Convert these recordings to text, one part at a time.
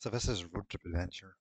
So this is Road Trip Adventure.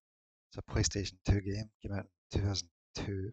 It's a PlayStation 2 game, came out in 2002.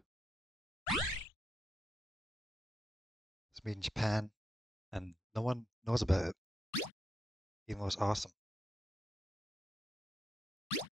It's made in Japan, and no one knows about it, even though it's awesome.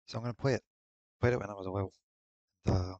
So I'm going to play it. Played it when I was a little. And, uh,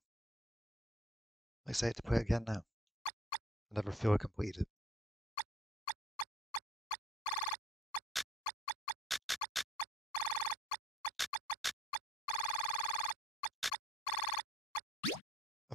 I'm excited to play it again now. I never feel I completed it.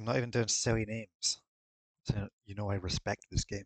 I'm not even doing silly names. So you know I respect this game.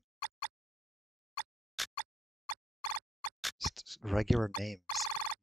Just regular names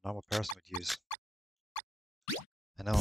a normal person would use. I know.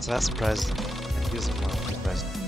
So that's he doesn't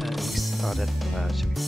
Uh, should we?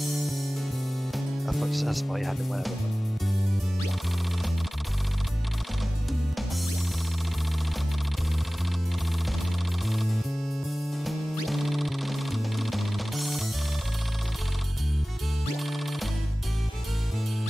I thought that's why you had to whatever.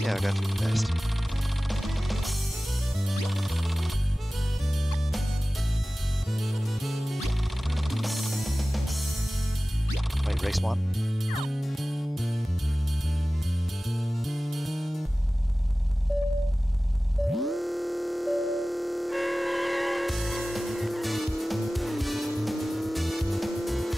Yeah, I got the test.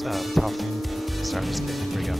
Turning's uh, tough. Starting to get pretty good.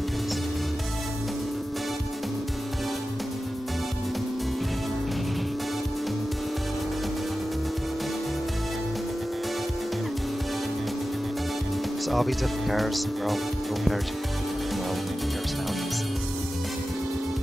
So all these different cars are all all paired well personalities.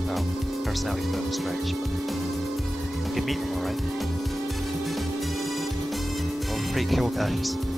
Well, personalities a a stretch, but you can meet them alright. All pretty cool guys.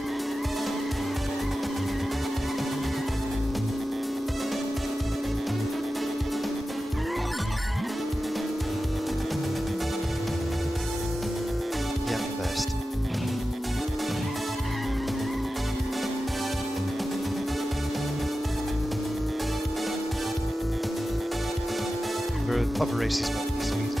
So easy.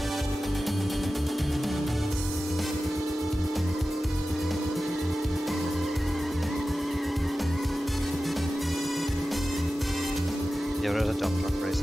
Yeah, a dump truck race.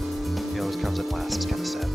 He always comes in last, it's kinda sad.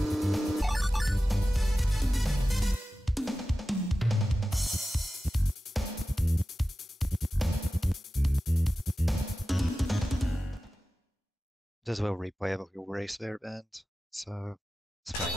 Does a little replay of a race there end, so it's fine.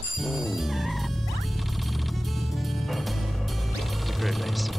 Great race.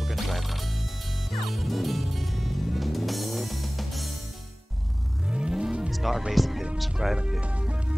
We're gonna drive now. It's not a racing game, it's a driving game.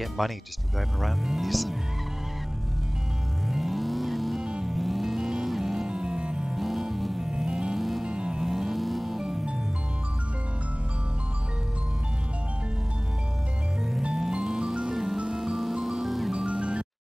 Get money just for driving around. This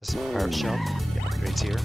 is a. Get upgrades here.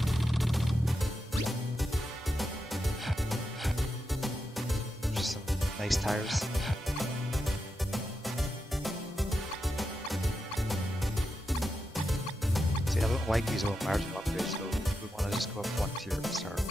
Just some nice tires. Like these old margin upgrades, so we want to just go up one tier to start.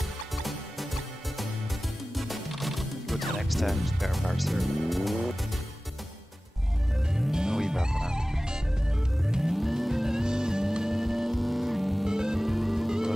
Go to the next tab, there's better parts there. No eval for that.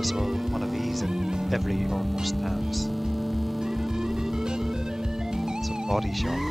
also one of these in every almost house. It's a body shop.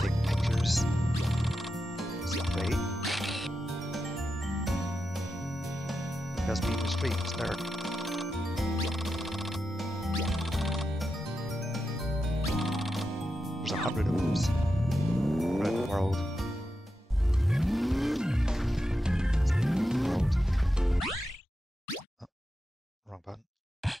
Wrong button.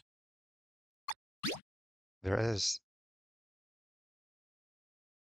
There is.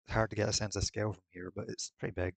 It's hard to get a sense of scale from here, but it's pretty big.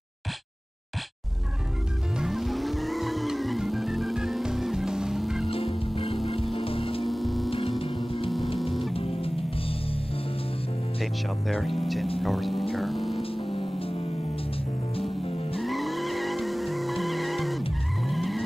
paint shop there. You can change the car.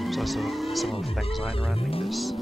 There's also some old things lying around like this.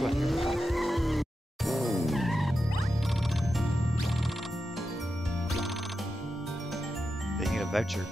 Yeah, you need a voucher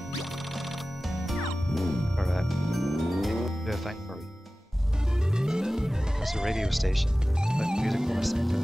for that a thing for. It's a radio station. Let music listening to.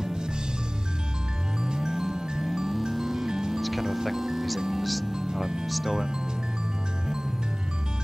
It's kind of a thing with music is not stolen.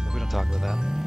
But we don't talk about that.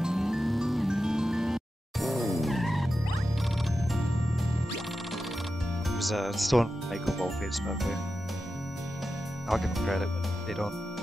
Uh, from Michael Ballface, by the way. I'll give him credit, but they don't.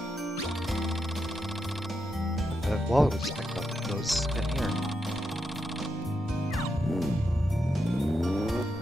The wallet was picked up goes in here.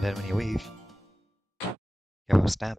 Then when you leave, you have a stamp.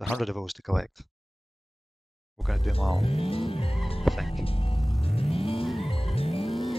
A hundred of those to collect. We're gonna do them all, I think.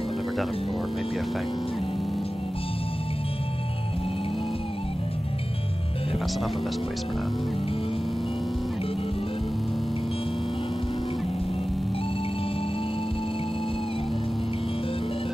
I've never done it before, maybe a thing. Yeah, that's enough of this place for now.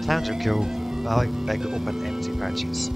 Towns are cool. I like big open empty patches.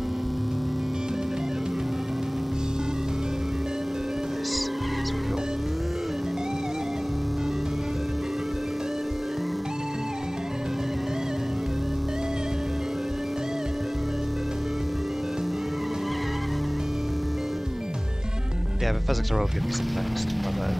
Physics are all good sometimes, but uh,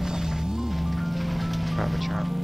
part of a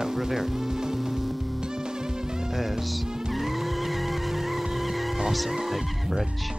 that there? It is awesome big bridge.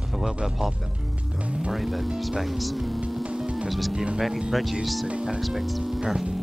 With a little bit of popping. Don't worry about specs. Because this game invented bridges, so you can't expect to perfect.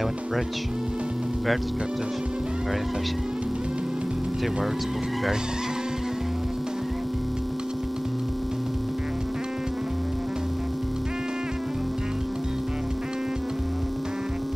Island Bridge. Very descriptive, very efficient. Two words, both very functional.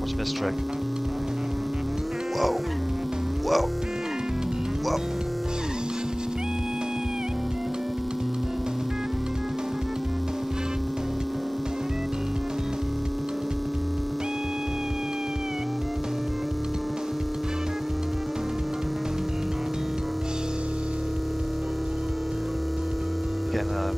Watch this trick.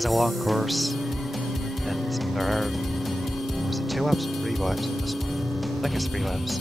Is a long course, and there are was it two laps or three laps in this one? I think it's three laps.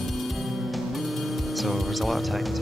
So there's a lot of time to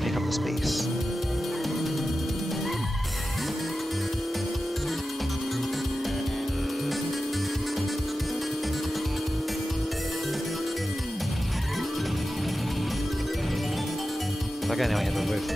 make up the space. Like I know I have a roof.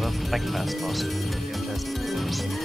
Well, I that's possible. Yeah, that's of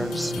cars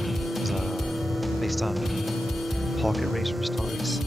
uh, based on Pocket Racers toys.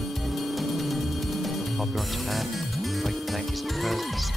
Popular in Japan, like the 90s and 2000s.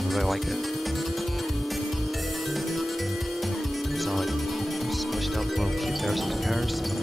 I really like it. It's all like squished up little cute versions of cars.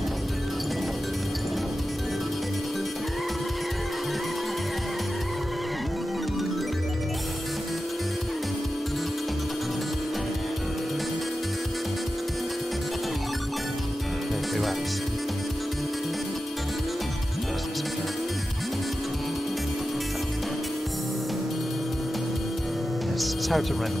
To remember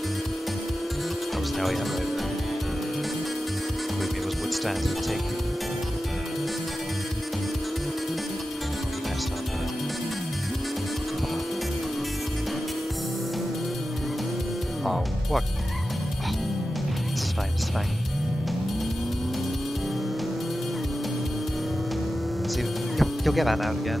get that out again.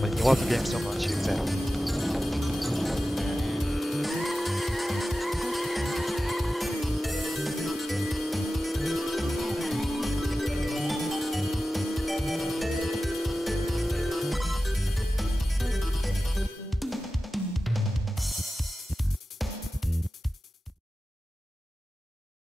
But you love the game so much, you fail.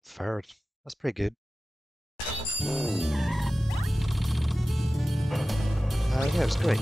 Third. That's pretty good. Uh, yeah, it was great.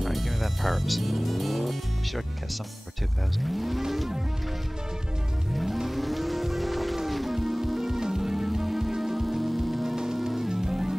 Alright, give me that parrots. I'm sure I can catch something for 2000.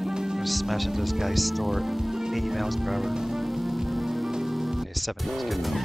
I'm gonna smash into this guy's store 80 miles per hour. Okay, 70 is good enough.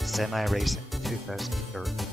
Semi racing 2000 dirt. It's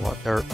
a lot of dirt.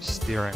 Steering.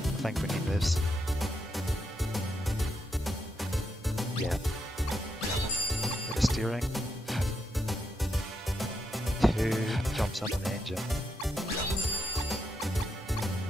I think we need this. Yeah. Bit steering. Two jumps on the engine.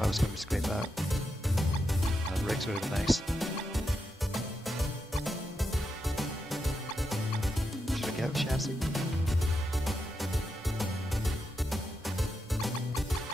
I was going to scrape that. Would have been nice. Should I get chassis?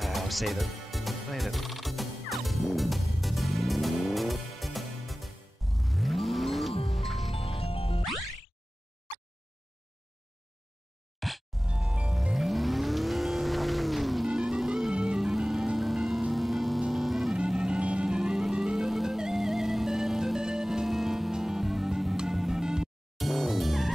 Uh, I'll save it.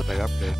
A big upgrade.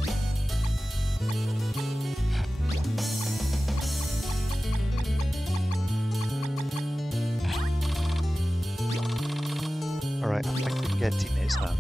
Alright, I can get teammates now.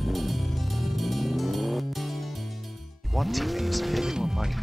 You want teammates, pay more money.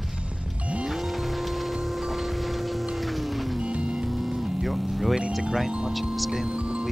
You don't really need to grind much in this game,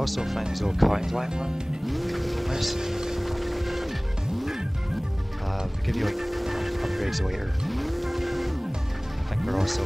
also find these little coins around. Nice. Uh, give you like upgrades later. I think they're also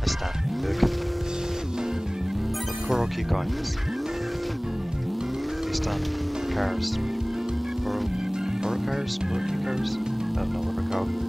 a stat book. But Koroki coins. Based on cars. Koro, Koro cars? Koroki cars? I don't know they're called.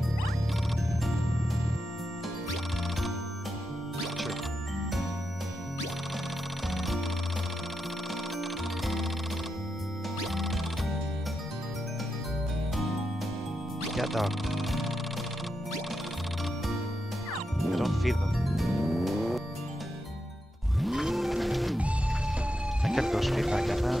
Check those three find them out.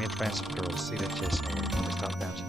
Mid friends of girls, see the chest and stop dancing.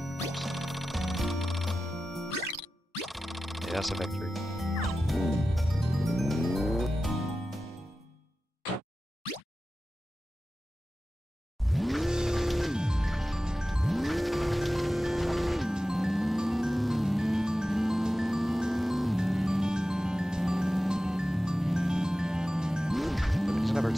Yeah, that's a victory.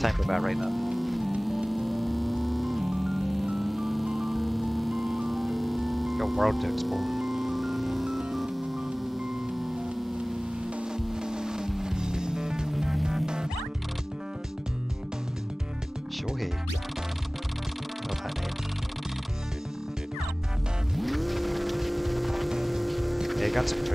Time for that right now. Got world to explore.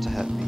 To hit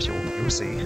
special, you'll see.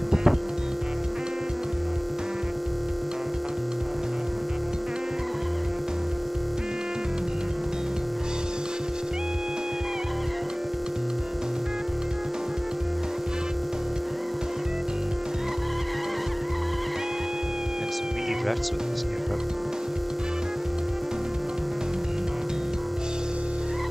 Drifts with this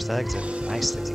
First exit, nice city.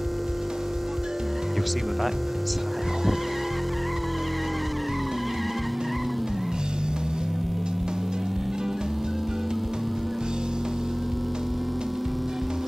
You'll see what that means.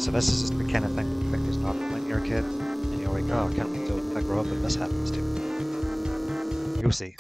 So this is just the kind of thing that you think is normal when you're a kid, and you're like, oh, I can't wait till I grow up and this happens to me. You'll see.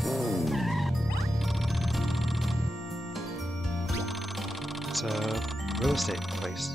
It's a real estate place.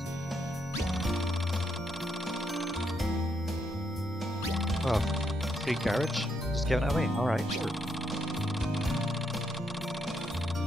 Garage? Just giving it away. Alright, sure.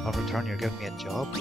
I'll return you're giving me a job.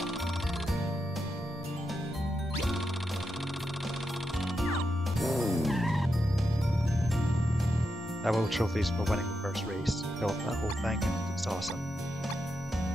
Double trophies for winning the first race. Built that whole thing and it's awesome.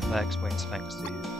That explains thanks to you.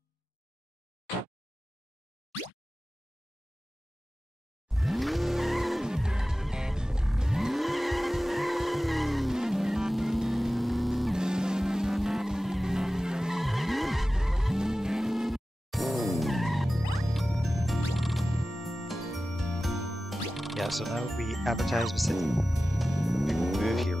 Yeah, so now we advertise the city. We will move here.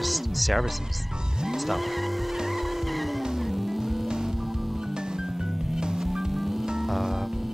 Us services. Stuff. Um,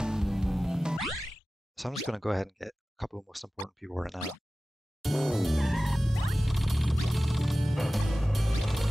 so I'm just going to go ahead and get a couple of most important people right now.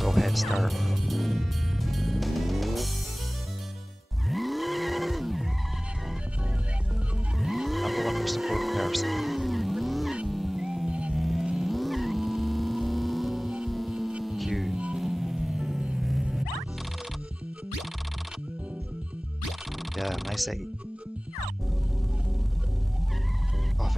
Go ahead, start.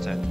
Probably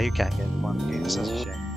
you can't get one games, that's a shame.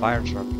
Fire truck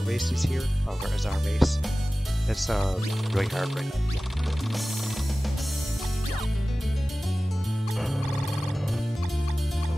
our, our race is here. Where is our race? It's uh really hard right now.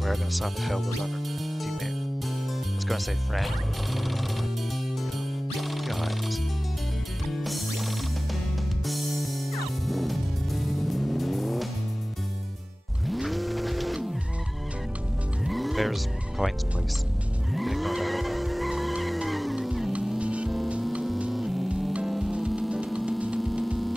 We're gonna stop the hell our teammate. I was gonna say friend.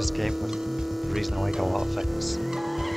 This game with the reason I like a lot of things.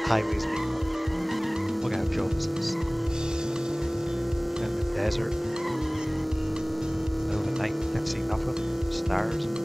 Highways being. Look at how cool this is. In the desert. Middle of the night, can't see nothing. Stars. Don't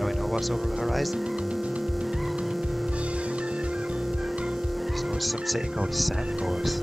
really know what's over the horizon. There's some city called Santos.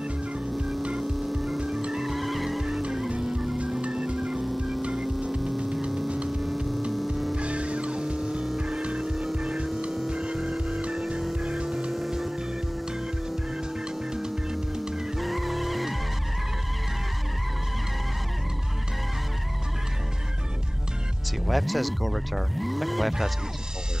Web says go return. I think web has a using folder.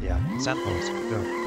Yeah, Santos, go.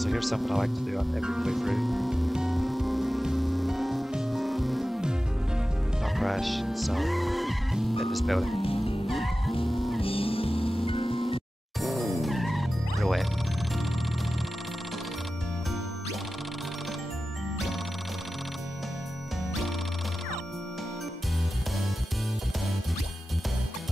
So here's something I like to do on every playthrough. Not crash, so hit this building.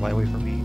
Fly away from me.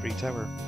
Free tower.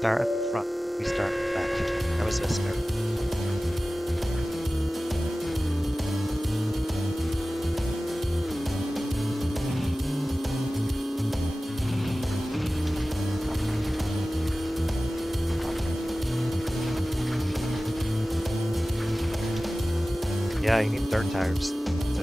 Start at the front, we start at the back. Is this fair? Yeah, you need dirt tires to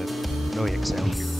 really excel here.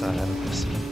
A wayside of us.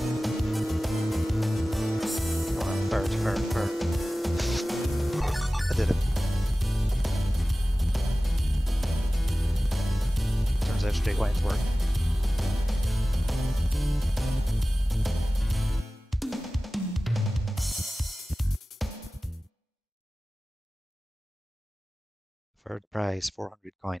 Third prize, 400 coin.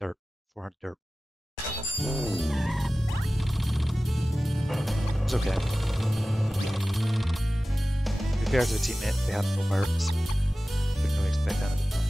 Dirt. 400 dirt. It's okay. Compared to the teammate, they had no mercs. Didn't really expect anything.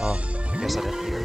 Oh, I guess I didn't hear.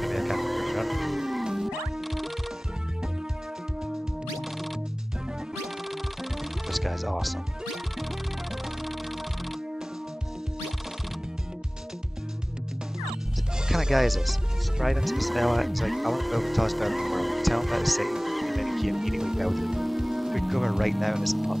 Maybe I can't hear that. This guy's awesome. What kind of guy is this? Into the Stella, he's like, I want to go and better than the world. Tell him about the city, and then he immediately melted. We can cover right now in this spot.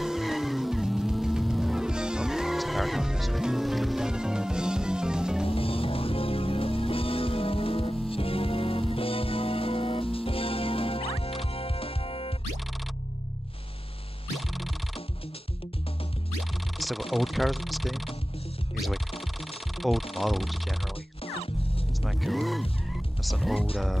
That's an old uh,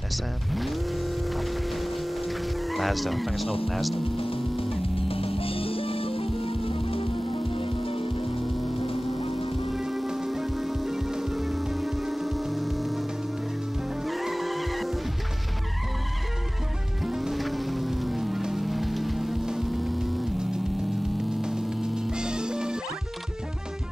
Nissan. Mazda. I think it's an old Mazda.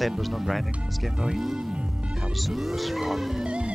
said, there was no grinding in this game really. That was, was wrong.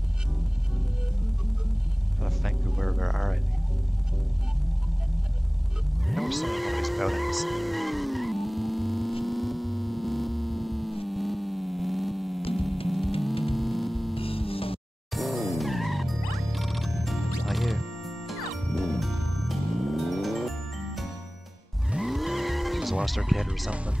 yourself up.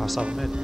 I'll him.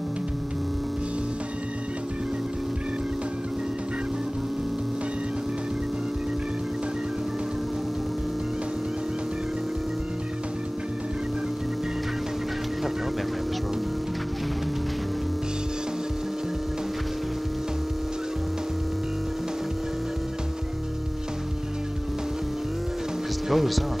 Vamos lá.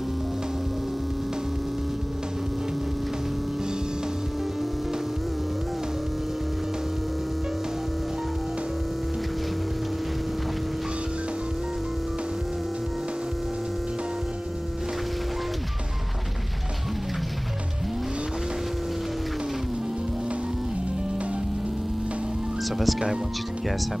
this guy wants you to guess him.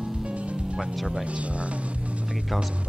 many turbines are. I think he calls him.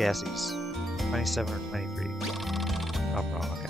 gassies. 27 or 23. Oh, wrong. okay.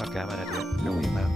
Okay, I'm gonna do. No, email.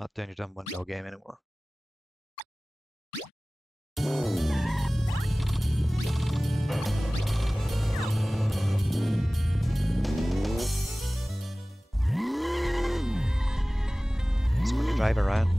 Not doing your dumb window game anymore.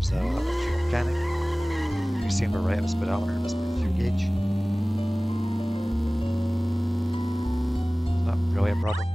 So, fuel mechanic. You see seeing we're right up speedometer, must be the fuel gauge. Not really a problem.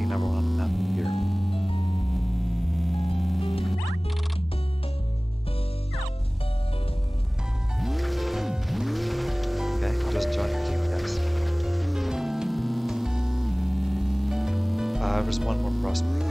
see number one on the map here. Okay, just join your team, guys. Uh, there's one more prospect. I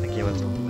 think he lives on the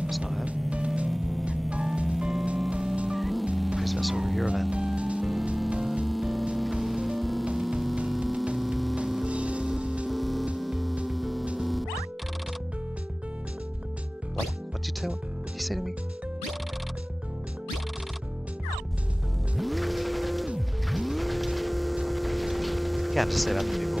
Can't say that people.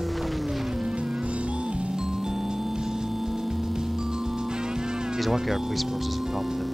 He's one guard police forces from competent.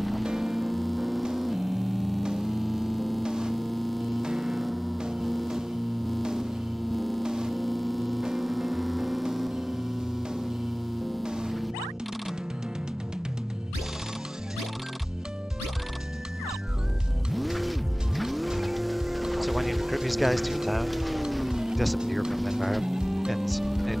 it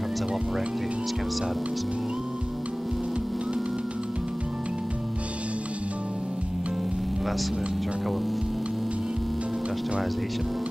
comes a lot more empty. It's kind of sad. Honestly. Less of a charcoal of industrialization.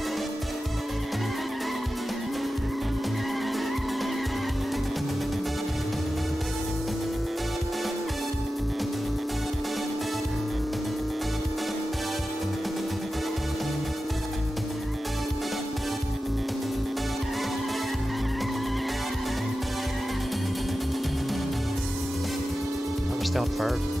Stout first.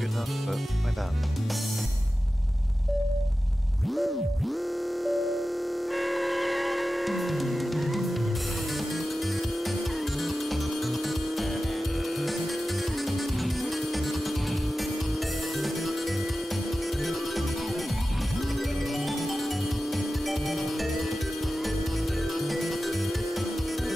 good enough.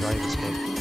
enjoying this game.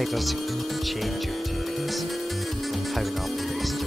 why does it change your teammates from having up base to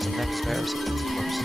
Sometimes very sometimes worse.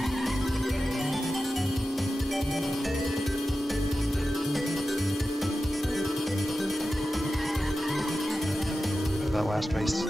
that last race.